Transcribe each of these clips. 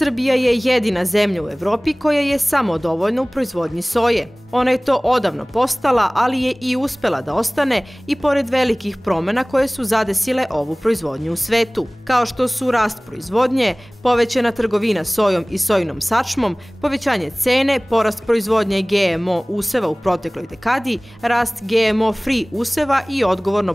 Srbija je jedina zemlja u Evropi koja je samodovoljna u proizvodnji soje. Ona je to odavno postala, ali je i uspela da ostane i pored velikih promena koje su zadesile ovu proizvodnju u svetu, kao što su rast proizvodnje, povećana trgovina sojom i sojinom sačmom, povećanje cene, porast proizvodnje GMO useva u protekloj dekadi, rast GMO free useva i odgovorno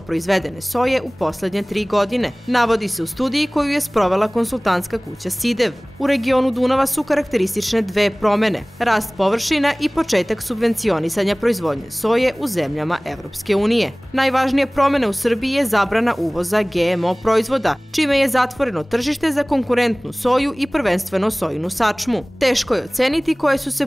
proizvedene soje u poslednje tri godine. Navodi se u studiji koju je sprovela konsultantska kuća SIDEV. U regionu Dunava su karakteristične dve promene, rast površina i početak subvencionisanja proizvodnje soje u zemljama Evropske unije. Najvažnije promene u Srbiji je zabrana uvoza GMO proizvoda, čime je zatvoreno tržište za konkurentnu soju i prvenstveno sojinu sačmu. Teško je oceniti koje su se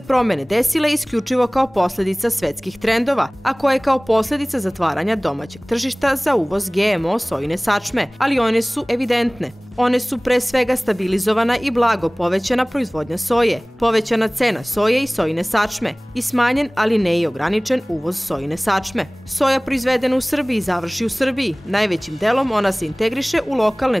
promene desile isključivo kao posledica svetskih trendova, a koje kao posledica zatvaranja domaćeg tržišta za uvoz GMO sojine sačme, ali one su evidentne. One su pre svega stabilizovana i blago povećana proizvodnja soje, povećana cena soje i sojine sačme i smanjen, ali ne i ograničen uvoz sojine sačme. Soja proizvedena u Srbiji završi u Srbiji. Najvećim delom ona se integriše u lokalne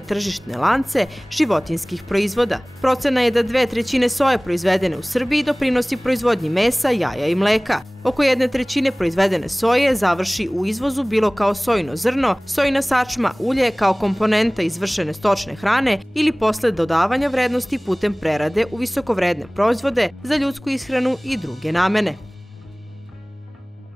tržištne lance životinskih proizvoda. Procena je da dve trećine soje proizvedene u Srbiji doprinosi proizvodnji mesa, jaja i mleka. Oko jedne trećine proizvedene soje završi u izvozu bilo kao sojino zrno, sojina sačma, ulje kao komponenta izvršene stočne hrane ili posle dodavanja vrednosti putem prerade u visokovredne proizvode za ljudsku ishranu i druge namene.